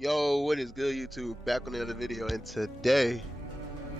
Yo, what is good YouTube? Back on another video and today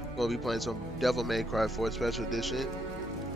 we're gonna be playing some Devil May Cry 4 Special Edition.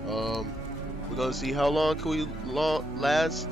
Um, we're gonna see how long can we long last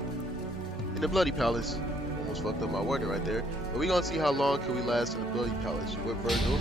in the Bloody Palace. Almost fucked up my wording right there. But we're gonna see how long can we last in the Bloody Palace with Vergil.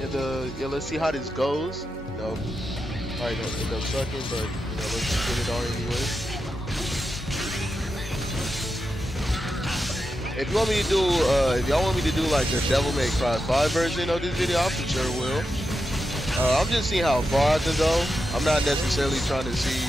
And uh, yeah, let's see how this goes. You know, probably gonna end up sucking, but you know, let's get it on anyway. If you want me to do, uh, if y'all want me to do like the Devil May Cry 5 version of this video, I for sure will. Uh, I'm just seeing how far I can go. I'm not necessarily trying to see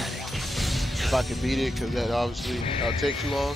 if I can beat it, because that obviously that'll take too long.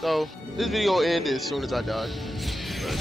So, this video will end as soon as I die. But,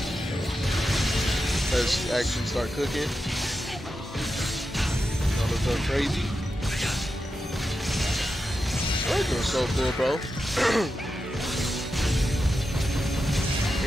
let's actually start cooking. Don't look so crazy. That doing so cool, bro.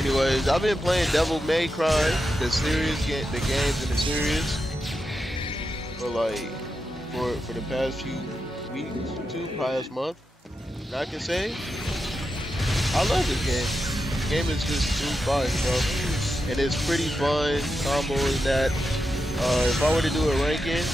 Anyways, I've been playing Devil May Cry, the series, the games in the series, for like for for the past few weeks, two past month. And I can say, I love this game. The game is just too fun, bro, and it's pretty fun. Combo is that. Uh, if I were to do a ranking,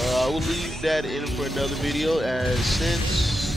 uh, I will leave that in for another video. As since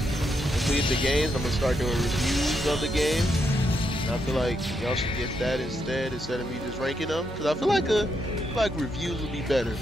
complete the games, I'm gonna start doing reviews of the game. I feel like y'all should get that instead, instead of me just ranking them. Because I feel like a, feel like reviews would be better.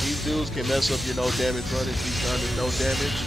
These dudes can mess up your no damage run if you done no damage.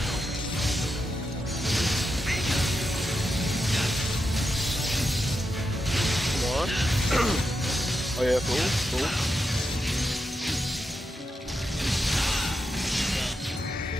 Come on. oh yeah, cool, cool.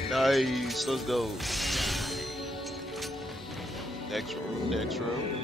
Nice, let's go. Next room, next room.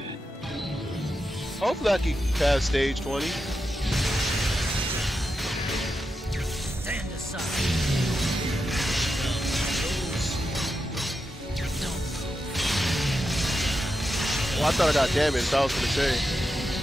Hopefully I can pass stage 20. Stand aside. Well, I thought I got damaged. I was gonna say.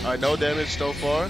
Alright, no damage so far.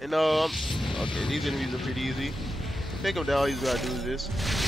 And um, okay, these enemies are pretty easy. Take them down. All you gotta do is this.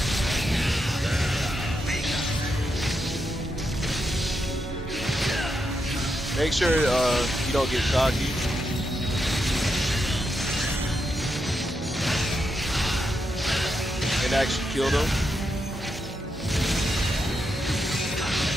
Make sure uh, you don't get cocky. And actually kill them.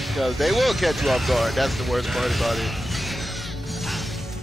Because they will catch you off guard. That's the worst part about it.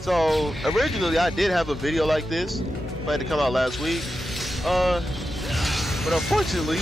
So, originally I did have a video like this. Planned to come out last week. Uh, but unfortunately,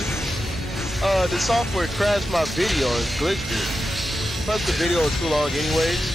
uh, the software crashed my video and glitched it. Plus the video was too long anyways.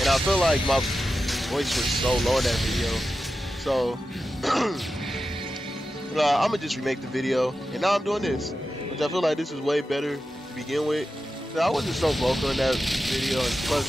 And I feel like my voice was so low in that video. So, uh, I'm gonna just remake the video. And now I'm doing this, which I feel like this is way better to begin with. I wasn't so vocal in that video, and plus,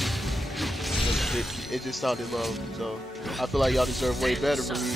it, it just sounded low. So, I feel like y'all deserve way better from me.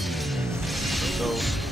So,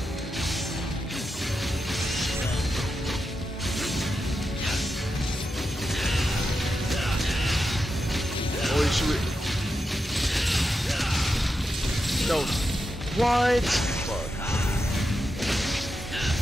Holy shoot. No. What? Fuck.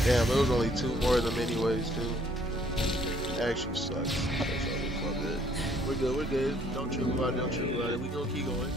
Damn, there was only two more of them anyways, too. Actually sucks. That's good. We're good, we're good. Don't trip about it, don't trip about it. We gonna keep going.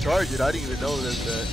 Discharge it. I didn't even know that. that.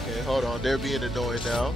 Okay, hold on. They're being annoying now.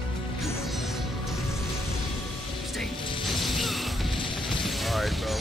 Alright, bro.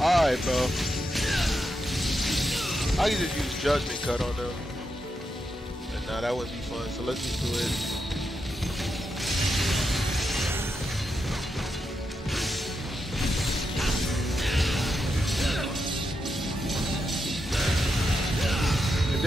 Alright, bro. I can just use Judgment Cut on them. And nah, that wouldn't be fun, so let's just do it.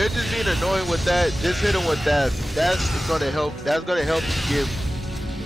They're just being annoying with that, just hit them with that. That's gonna help. That's gonna help you get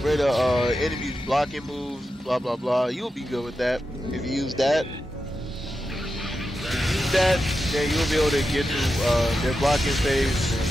rid of uh, enemies blocking moves, blah blah blah. You'll be good with that if you use that. If you use that, then you'll be able to get through uh, their blocking phase. And,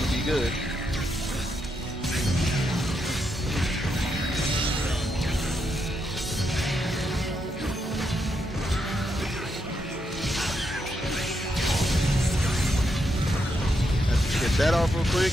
you'll be good. Quick.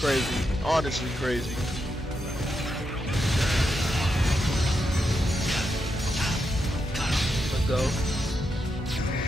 Crazy. Honestly crazy. Let's go.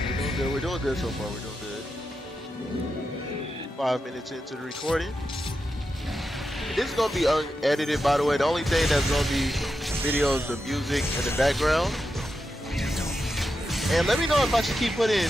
We're doing good. We're doing good so far. We're doing good. Five minutes into the recording. This is gonna be unedited, by the way. The only thing that's gonna be video is the music and the background. And let me know if I should keep putting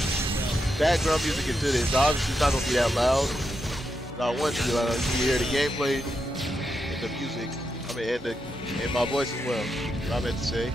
background music into this. Obviously, it's not gonna be that loud. I want you to hear the gameplay and the music. I mean, and the and my voice as well. I meant to say.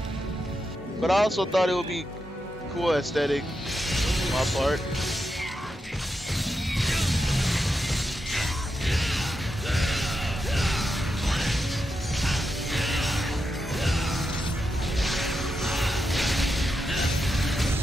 But I also thought it would be cool aesthetic on my part.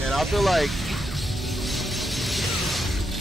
And I feel like,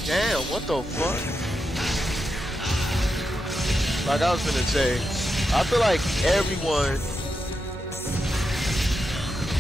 damn, what the fuck? Like I was gonna say, I feel like everyone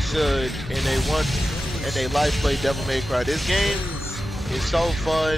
should, and they want, and they life play Devil May Cry. This game is so fun.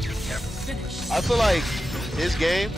I feel like this game,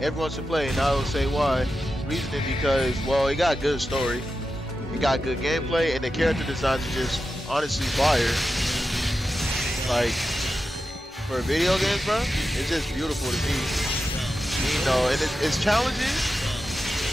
everyone should play, and I will say why. Reasoning because, well, it got good story, it got good gameplay, and the character designs are just honestly fire. Like, for video games, bro, it's just beautiful to me. You know, and it, it's challenging,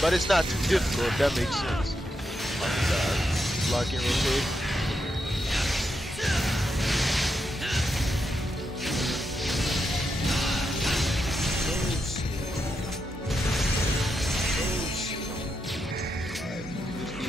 but it's not too difficult, if that makes sense. Oh. Lock in real quick.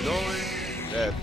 Going. That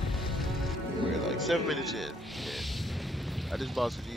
we're like seven minutes in. Yeah. I just boss was easy. Just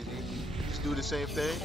do the same thing.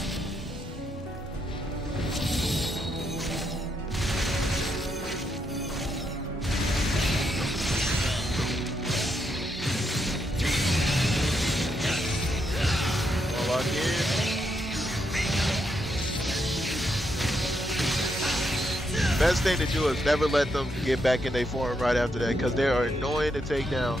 Best thing to do is never let them get back in their form right after that because they are annoying to take down.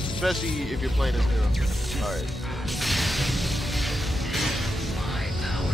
Especially if you're playing as Nero. Alright.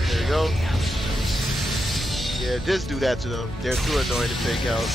There you go. Yeah, just do that to them. They're too annoying to take out.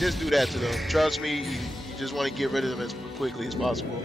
Just do that to them. Trust me, you, you just want to get rid of them as quickly as possible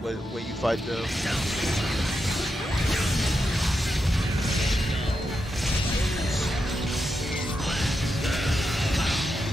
when, when you fight them.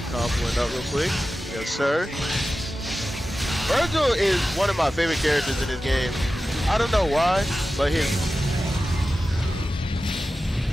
Comboing up real quick. Yes, sir. Vergil is one of my favorite characters in this game. I don't know why, but his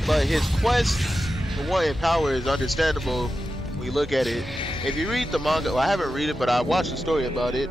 but his quest for wanting power is understandable when you look at it. If you read the manga, well, I haven't read it, but I watched the story about it.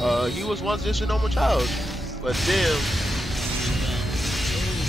Uh, he was once just a normal child, but then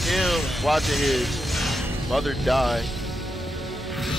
him watching his mother die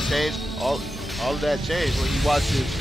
changed all all of that changed when he watched his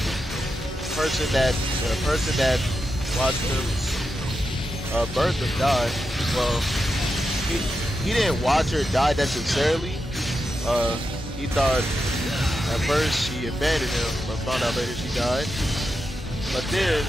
person that the person that watched him uh, birth him die. Well, he he didn't watch her die necessarily. Uh, he thought at first she abandoned him, but found out later she died. But then,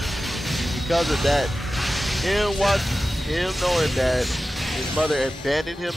because of that, him watch him knowing that his mother abandoned him,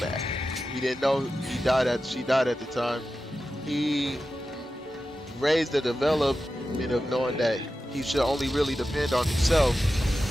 he didn't know he died at she died at the time. He raised the development of knowing that he should only really depend on himself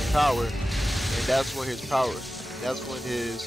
and power, and that's when his power, that's when his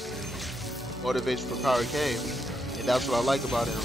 motivation for power came, and that's what I like about him.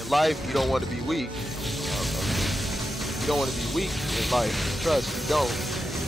In life, you don't want to be weak. You don't want to be weak in life. Trust, you don't.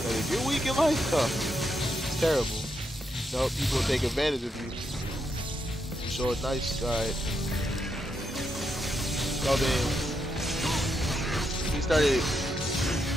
But if you're weak in life, huh, it's terrible. No, people take advantage of you. You show a nice side. So then, he started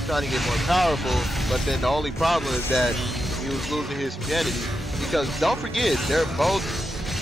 trying to get more powerful, but then the only problem is that he was losing his humanity. Because don't forget, they're both,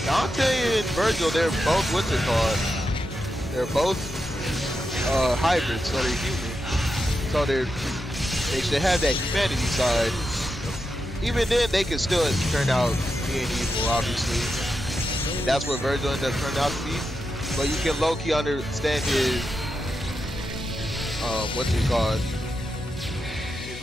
Dante and Vergil, they're both, what's it called? They're both uh, hybrids, so they're human. So they're, they should have that humanity side. Even then, they could still turn out being evil, obviously. And that's what Vergil ends up turning out to be. But you can low-key understand his um, what's it called?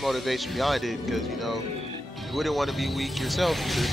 Motivation behind it, because you know, you wouldn't want to be weak yourself either.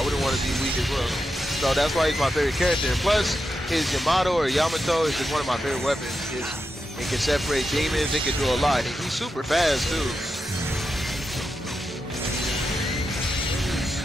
I wouldn't want to be weak as well. So that's why he's my favorite character. And plus, his Yamato or Yamato is just one of my favorite weapons. His, it can separate demons, it can do a lot. And he's super fast too.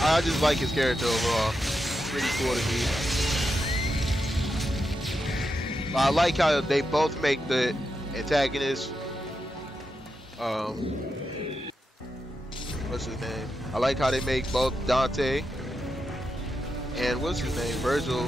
I just like his character overall. Pretty cool to me. I like how they both make the antagonist. Um, what's his name? I like how they make both Dante and what's his name, Vergil,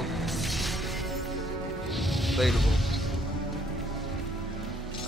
relatable.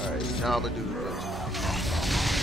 All right, now I'm gonna do the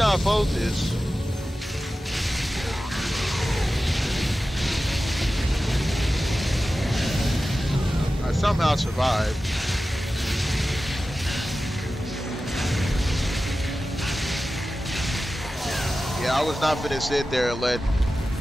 Vergil. Alright, not fold this. I somehow survived. Yeah, I was not gonna sit there and let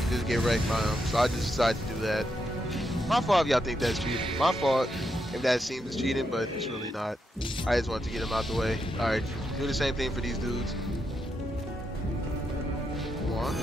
just get wrecked by him, so I just decided to do that. My fault y'all think that's cheating. My fault if that seems cheating, but it's really not. I just wanted to get him out the way. Alright, do the same thing for these dudes. One.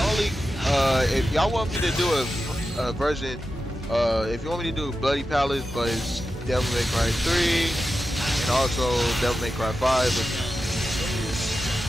Only, uh, if y'all want me to do a, a version, uh, if you want me to do Bloody Palace, but it's Devil May Cry 3, and also Devil May Cry 5,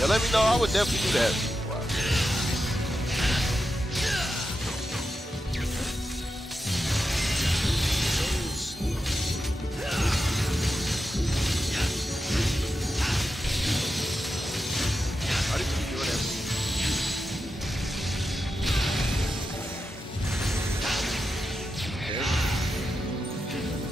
yeah, let me know. I would definitely do that.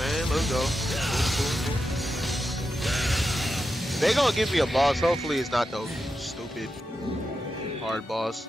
Saying? Let's go. They gonna give me a boss. Hopefully it's not no stupid hard boss.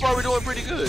Far we're doing pretty good.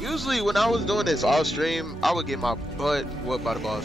Usually when I was doing this off stream, I would get my butt whooped by the boss.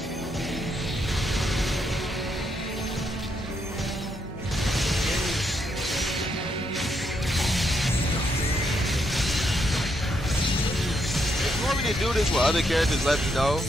If you want me to do this with other characters, let me know.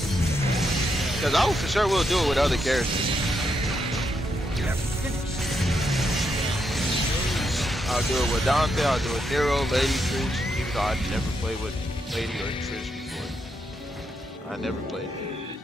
Because I for sure will do it with other characters. I'll do it with Dante, I'll do it with Nero, Lady Trish, even though I've never played with Lady or Trish before. I never played it,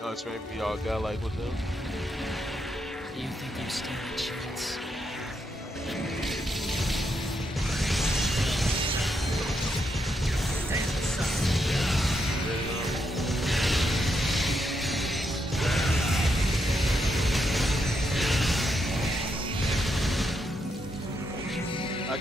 so. No, it's maybe y'all got like with them. Do you think you stand a chance?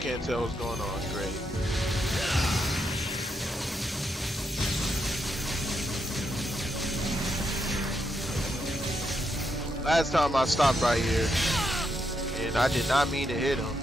Can't tell what's going on. Great. Last time I stopped right here, and I did not mean to hit him.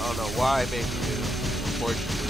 I don't know why it made me him, unfortunately.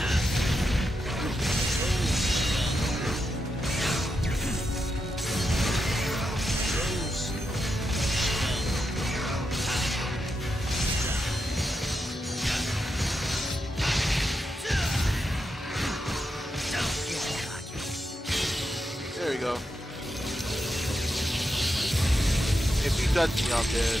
Touch me, I'm dead.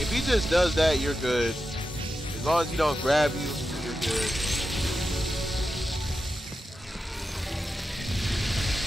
If he just does that, you're good. As long as he don't grab you, you're good.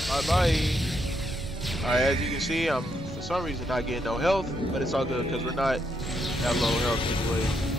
Bye bye. Alright, as you can see, I'm for some reason not getting no health, but it's all good because we're not that low health anyway.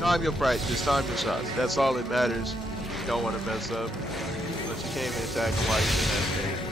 Time your price, just time your shots. That's all that matters. You don't want to mess up. But you can't even attack while in that state.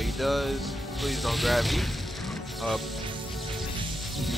He does. Please don't grab me. Uh, Up.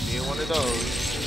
Being one of those.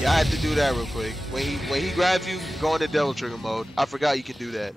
Yeah, I had to do that real quick. When he when he grabs you, go into devil trigger mode. I forgot you can do that.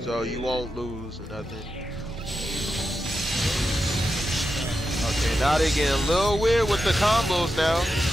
So you won't lose or nothing. Okay, now they getting a little weird with the combos now.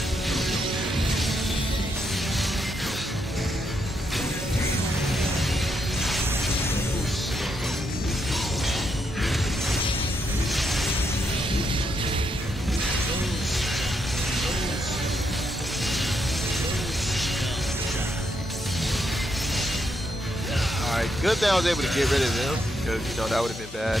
Good thing I was able to get rid of him, because, you know, that would have been bad.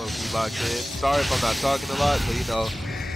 Low-key locked in. Sorry if I'm not talking a lot, but, you know,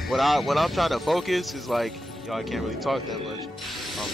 what, I, when I'm trying to focus, is, like, yo, I can't really talk that much. Um,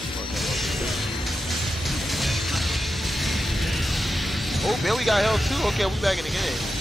Oh, we got health too. Okay, we back in the game.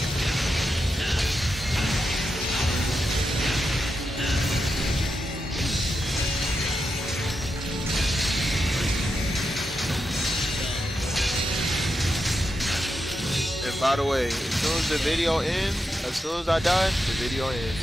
By the way, as soon as the video ends, as soon as I die, the video ends.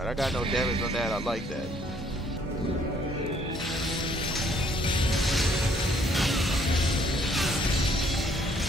I got no damage on that. I like that.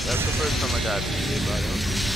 That's the first time I got hit by.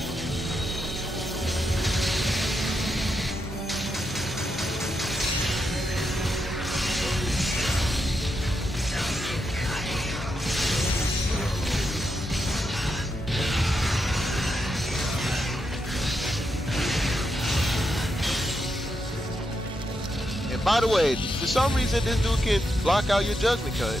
By the way, for some reason, this dude can block out your judgment cut.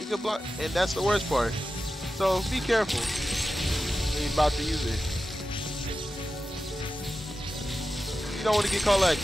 You can block, and that's the worst part. So be careful when you're about to use it. You don't want to get caught lagging.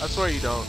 I swear you don't.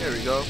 There we go.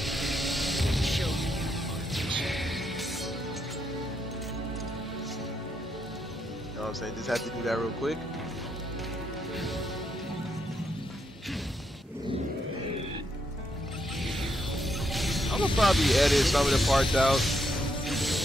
What I'm saying? Just have to do that real quick. I'm gonna probably edit some of the parts out.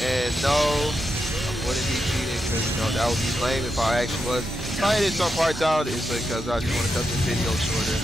And no, I wouldn't be cheating because you know that would be lame if I actually was. If I edit some parts out, it's because I just want to cut the video shorter.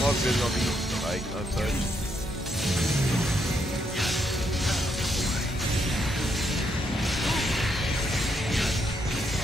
Most of it's gonna be like untouched.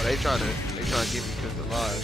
Oh, they trying to they trying to get me cooked alive.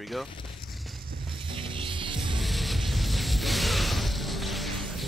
We go.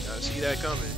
Not see that coming.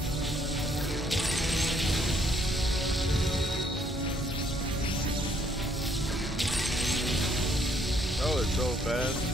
Oh, it's so fast.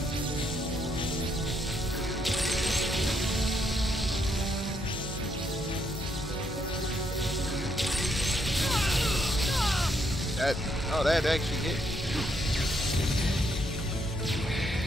That, oh, that actually hit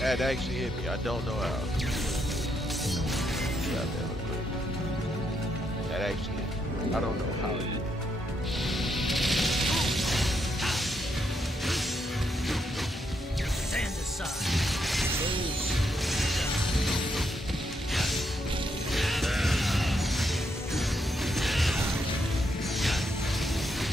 That actually hit me. I don't know how. That actually hit me. I don't know how it hit. Stand aside.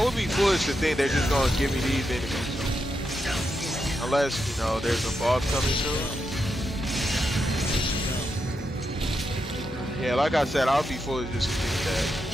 I would be foolish to think they're just gonna give me these enemies. Unless, you know, there's a boss coming soon. Yeah, like I said, I'll be foolish just to think that.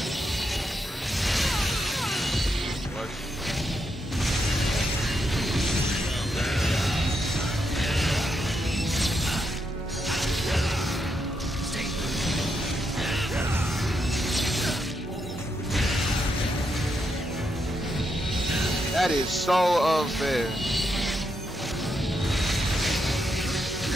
That is so unfair.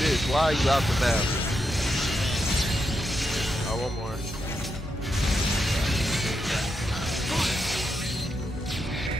Bitch, why are you out the map? Oh, one more.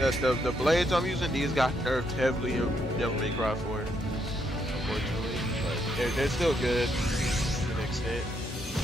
The, the, the blades I'm using, these got nerfed heavily in Devil May Cry 4. Unfortunately. But they're, they're still good to an extent.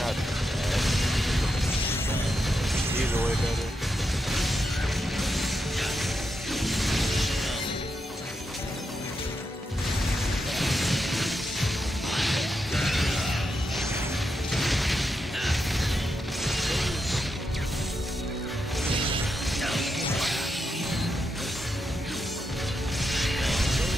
Not bad. These way better.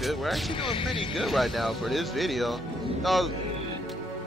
Good. We're actually doing pretty good right now for this video. No,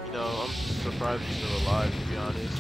you know, I'm surprised we're still alive to be honest.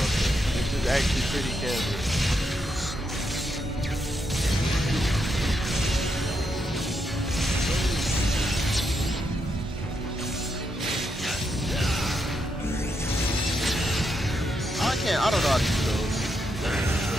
Okay. This is actually pretty can't. I don't know how to do those.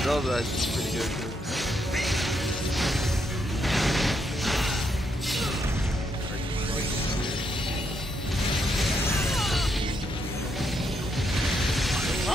Those are actually pretty good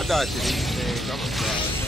too. Die to these things. I'm gonna die.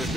If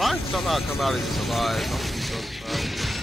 I somehow come out of this alive, I'm gonna be so surprised.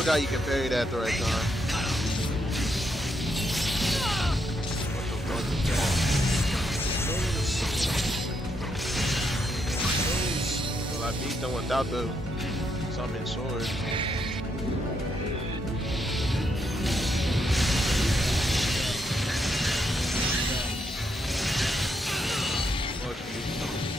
Forgot you can parry that at the right time. What the fuck is that? Well, I beat them without the summon sword.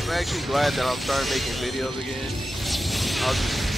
I'm actually glad that I'm starting making videos again. I'll just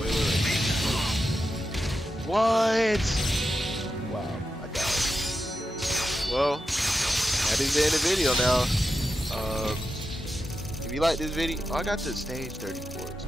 wait. What? Wow, I got it. Well, that is the end of the video now. Um, if you like this video, oh, I got to stage 34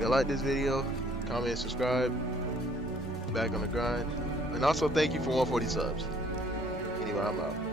if you like this video, comment, subscribe. Back on the grind. And also thank you for 140 subs. Anyway, I'm out.